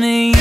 me.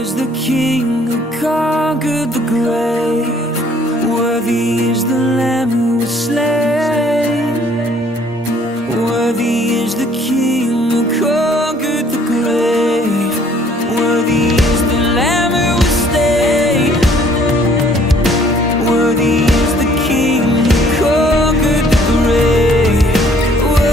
Is the King who conquered the grave. Worthy is the Lamb